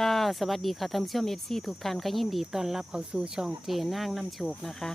ค่ะสวัสดีค่ะท่านผู้ชมเอฟซีทุกท่านก็ยินดีต้อนรับเข้าสู่ช่องเจนางน้ำโชคนะคะ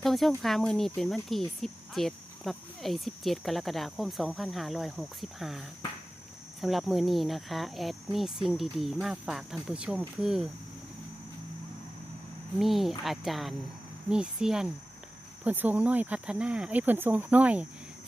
ท่านผู้ชมคะมือนี้เป็นวันที่ 17มาไอ้17 กรกฎาคม 2565สำหรับมือนี้นะคะแอดมีสิ่งดีๆ มาฝากท่านผู้ชมคือ มีอาจารย์ มีเซียนเพิ่นทรงน้อยพัฒนาเอ้เพิ่นทรงน้อย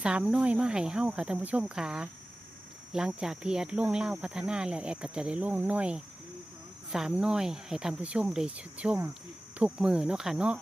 สามน้อยมาให้เฮาค่ะท่านผู้ชมค่ะหลังจากที่แอดลงเล่าพัฒนาแล้วแอดก็จะได้ลงน้อย สามน้อย ให้ท่านผู้ชมได้ชมทุกมือเนาะค่ะเนาะ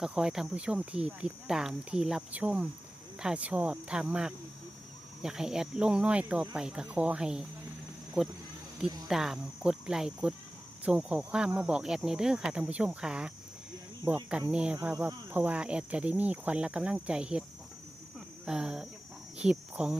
ก็คอยท่านผู้ชมที่ติดตามที่รับชม ถ้าชอบถ้ามักอยากให้แอดลงน้อยต่อไปก็ขอให้กดติดตาม กดไลค์กดส่งขอความมาบอกแอดในเด้อค่ะท่านผู้ชมค่ะบอกกันแน่เพราะว่าเพราะว่าแอดจะได้มีขวัญและกำลังใจเฮ็ดคลิปของ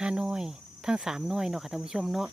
ห้าน้อย ทั้งสามน่วยเนาะค่ะท่านผู้ชมเนาะ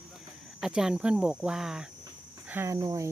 อาจารย์เพื่อนบอกว่า ห้าน่วย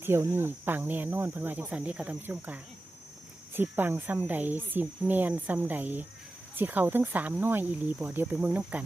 เที่ยวนี้ปังแน่นอนเพื่อนว่าจังสันเด้ค่ะท่านผู้ชมค่ะสิปังซ้ำใดสิแมนซ้ำใดสิเขาทั้งสามน่วยอีหลีบ่เดียวไปเมืองน้ำกัน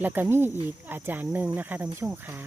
แล้วก็มีอีกอาจารย์หนึ่งนะคะท่านผู้ชมค่ะ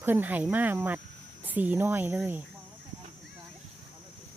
เพื่นไหมามัดสีน้อยเลย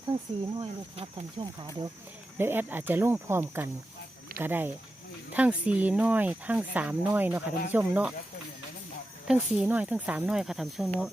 ทั้งสีน้อยเลยครับท่านผู้ชมค่ะเดี๋ยวเดี๋ยวแอดอาจจะลงพร้อมกันก็ได้ทั้งสีน้อยทั้งสามน้อยเนาะค่ะท่านผู้ชมเนาะ ทั้งสีน้อยทั้งสามน้อยค่ะท่านผู้ชมเนาะ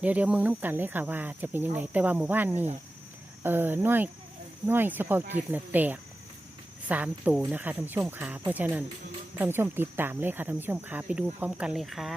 เดี๋ยวเดี๋ยวมึงน้ำกันเลยค่ะว่าจะเป็นยังไงแต่ว่าหมู่บ้านนี่เอ่อน้อยน้อยเฉพาะกิจน่ะแตกสามตูนะคะท่านผู้ชมขา เพราะฉะนั้นท่านผู้ชมติดตามเลยค่ะท่านผู้ชมขาไปดูพร้อมกันเลยค่ะ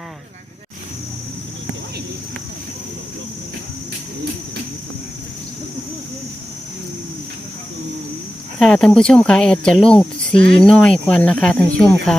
ค่ะท่านผู้ชมคะแอดจะลงสีน้อยก่อนนะคะท่านผู้ชมคะ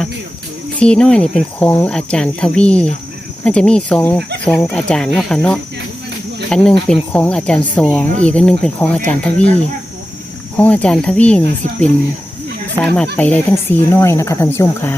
สีน้อยนี่เป็นของอาจารย์ทวี มันจะมีสองสองอาจารย์เนาะค่ะเนาะอันหนึงเป็นของอาจารย์สองอีกอันหนึงเป็นของอาจารย์ทวีของอาจารย์ทวีนี่สิเป็นสามารถไปได้ทั้งสีน้อยนะคะท่านผู้ชมคะ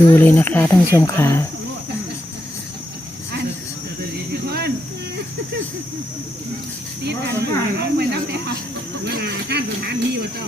ดูเลยนะคะท่านผู้ชมคะตีกันว่าเอาไปน้ำเลยค่ะ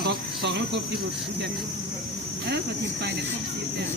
สองสองครบที่สุดทุกอย่างเออพอทิมไปเนี่ยครบสิบเนี่ย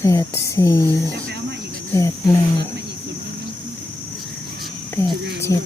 แปดสี่ เกแปดหนึ่งมาอีกสิบนึงแปดเจ็ด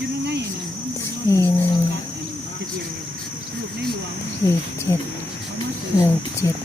ยืนตสี่หนึ่งสี่เจ็ดหนึ่งเจ็ด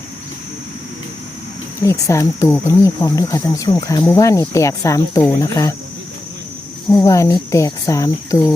เลขสามตัวก็มีพร้อมด้วยค่ะท่านผู้ชมค่ะเมื่อวานนี่แตกสามตัวนะคะ เมื่อวานนี้แตกสามตัว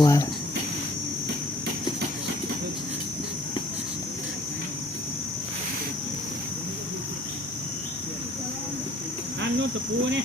นนู้นตะปูนี่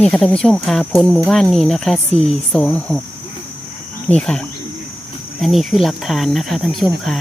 นี่ค่ะท่านผู้ชมค่ะผลหมู่บ้านนี่นะคะสี่สองหกนี่ค่ะ อันนี้คือหลักฐานนะคะท่านผู้ชมค่ะ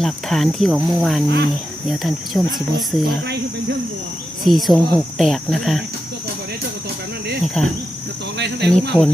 หลักฐานที่ออกเมื่อวานนี้ เดี๋ยวท่านผู้ชมสิบเสือไล่ขึ้นเป็นเครื่องบัวสี่สองหกแตกนะคะเจ้าตอกแบบนี้เจ้ากระตอกแบบนั้นดินี่ค่ะจะตอกไรทั้งอันนี้ผล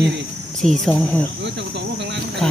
สี่สองหกเออเจ้ากระตอกลูกข้างล่างค่ะ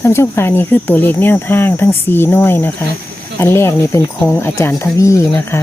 ท่านผู้ชมค่ะนี่คือตัวเลขแนวทางทั้งสีน้อยนะคะ อันแรกนี่เป็นของอาจารย์ทวีนะคะ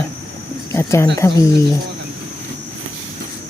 อาจารย์ทวี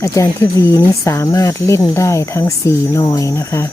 อาจารย์ทวีนี่สามารถเล่นได้ทั้งสี่นอยนะคะ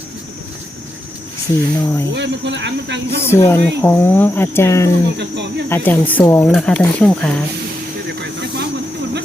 สีน้อยโอ้ยส่วนของอาจารย์อาจารย์สองนะคะท่านผู้ชมค่ะแต่ความบนตูดมา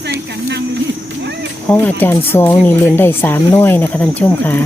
ของอาจารย์สองนี่เรียนได้สามน้อยนะคะท่านผู้ชมค่ะ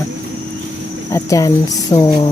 อาจารย์สอง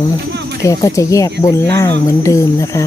แกก็จะแยกบนล่างเหมือนเดิมนะคะ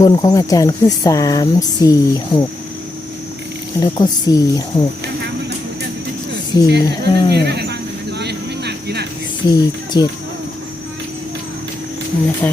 บนของอาจารย์คือสามสี่หก แล้วก็สี่หกสี่ห้าสี่เจ็ดนะคะ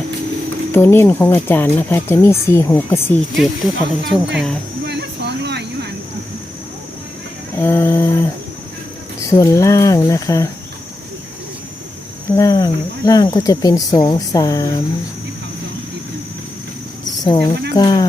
ตัวเน้นของอาจารย์นะคะ จะมีสี่หกกับสี่เจ็ดด้วยค่ะท่านผู้ชมค่ะด้วงร้อยอยู่หันเอ่อส่วนล่างนะคะ ล่างล่างก็จะเป็นสองสามสองเก้า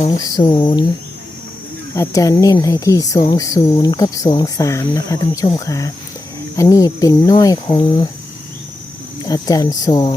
องศูนย์อาจารย์เน้นให้ที่สองศูนย์กับสองสามนะคะท่านผู้ชมค่ะ อันนี้เป็นน้อยของอาจารย์สอง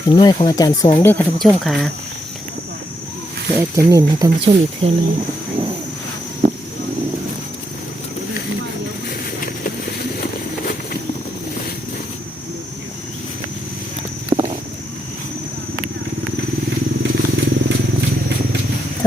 เป็นน้อยของอาจารย์สองด้วยค่ะท่านผู้ชมค่ะเดี๋ยวจะเน้นให้ท่านผู้ชมอีกเทื่อนึง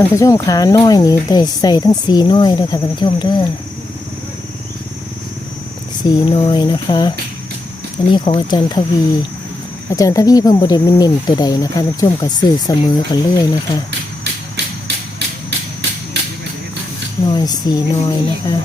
านผู้ชมขาน้อยนี่ได้ใส่ทั้งสีน้อยเลยค่ะท่านผู้ชมเด้อสีน้อยนะคะ อันนี้ของอาจารย์ทวี อาจารย์ทวีเพิ่มบเดมินเน้นตัวใดนะคะท่านผู้ชมกับสื่อเสมอกันเลยนะคะน้อยสีน้อยนะคะ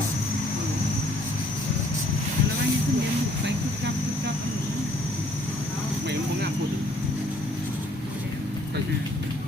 ไม่รู้งามพูดไปไ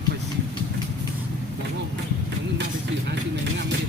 ปบอกว่าเอาเงินมาไปซื้อหาซื้อในงามไม่ได้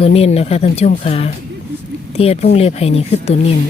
ตัวเน้นนะคะท่านผู้ชมขาที่อัดวงเล็บให้นี่คือตัวเน้น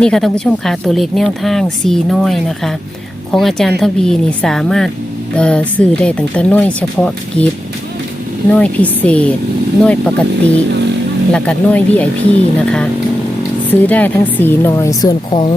นี่ค่ะท่านผู้ชมคะตัวเลขแนวทางสีน้อยนะคะ ของอาจารย์ทวีนี่สามารถเอ่อซื้อได้ตั้งแต่น้อยเฉพาะกิจน้อยพิเศษ น้อยปกติแล้วก็น้อย VIP นะคะ ซื้อได้ทั้งสีน้อยส่วนของ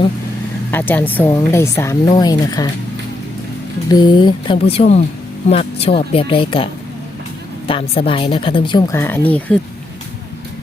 อาจารย์สองได้สามน้อยนะคะ หรือท่านผู้ชมมักชอบแบบใดกะ ตามสบายนะคะท่านผู้ชมคะอันนี้คือ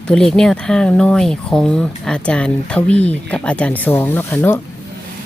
ตัวเลขแนวทางน้อยของอาจารย์ทวีกับอาจารย์สองเนาะค่ะเนาะ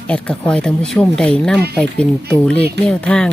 แอดกระคอยท่านผู้ชมได้นำไปเป็นตัวเลขแนวทาง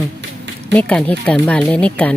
ในการเหตุการณ์บ้านและในการ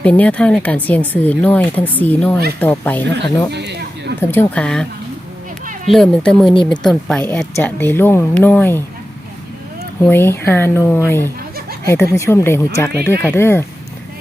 เป็นแนวทางในการเสี่ยงสื่อน้อยทั้งสีน้อยต่อไปเนาะค่ะเนาะท่านผู้ชมขาเริ่มตั้งแต่มือนี้เป็นต้นไปแอดจะได้ลงน้อยหวยฮานอย ให้ท่านผู้ชมได้หูจักแล้วเด้วยค่ะเด้อ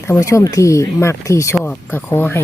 ท่านผู้ชมที่มักที่ชอบก็ขอให้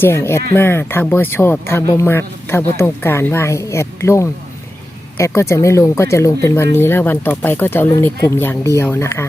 แจ้งแอดมาถ้าบ่ชอบถ้าบ่มักถ้าบ่ต้องการว่าให้แอดลงแอดก็จะไม่ลงก็จะลงเป็นวันนี้แล้ววันต่อไปก็จะเอาลงในกลุ่มอย่างเดียวนะคะ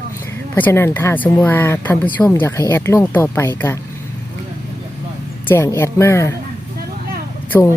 เพราะฉะนั้นถ้าสมมติว่าท่านผู้ชมอยากให้แอดลงต่อไปก็แจ้งแอดมาส่ง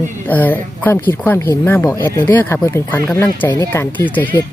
ความคิดความเห็นมาบอกแอดในเด้อค่ะเพื่อเป็นขวัญกำลังใจในการที่จะเฮ็ด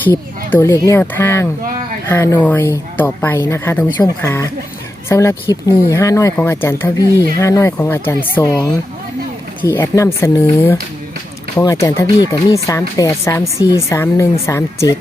คลิปตัวเลขแนวทาง ฮานอยต่อไปนะคะท่านผู้ชมค่ะสำหรับคลิปนี้ห้าน้อยของอาจารย์ทวีห้าน้อยของอาจารย์สองที่แอดนำเสนอ ของอาจารย์ทวีก็มีสามแปดสามสี่สามหนึ่งสามเจ็ด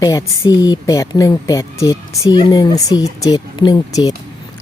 แปดสี่แปดหนึ่งแปดเจ็ดสี่หนึ่งสี่เจ็ดหนึ่งเจ็ด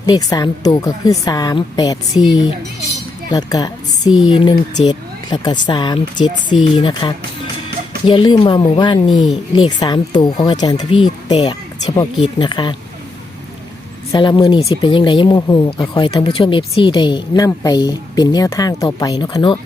เลขสามตัวก็คือสามแปดสี่แล้วก็สี่หนึ่งเจ็ดแล้วก็สามเจ็ดสี่นะคะ อย่าลืมมาหมู่บ้านนี้เลขสามตัวของอาจารย์ทวีแตกเฉพาะกิจนะคะสารมือนี่สิเป็นยังไงยังโมโหก็คอยท่านผู้ชมเอฟซีได้นำไปเป็นแนวทางต่อไปเนาะค่ะเนาะ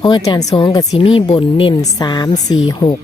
ของอาจารย์สองกับสีมีบนเน้นสามสี่หก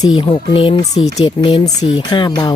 สี่หกเน้นสี่เจ็ดเน้นสี่ห้าเบา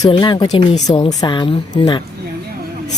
ส่วนล่างก็จะมีสองสามหนัก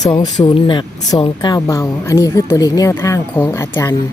สองศูนย์หนักสองเก้าเบา อันนี้คือตัวเลขแนวทางของอาจารย์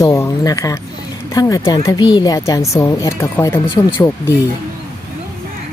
สองนะคะ ทั้งอาจารย์ทวีและอาจารย์สองแอดกับคอยท่านผู้ชมโชคดี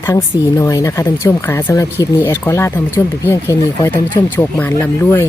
ทั้งสี่หน่อยนะคะท่านผู้ชมขาสำหรับคลิปนี้แอดขอลาท่านผู้ชมไปเพียงแค่นี้คอยท่านผู้ชมโชคหมานลำด้วย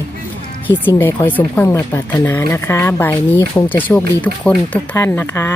คิดสิ่งใดคอยสมความมาปรารถนานะคะ บ่ายนี้คงจะโชคดีทุกคนทุกท่านนะคะ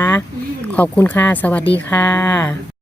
ขอบคุณค่ะ สวัสดีค่ะ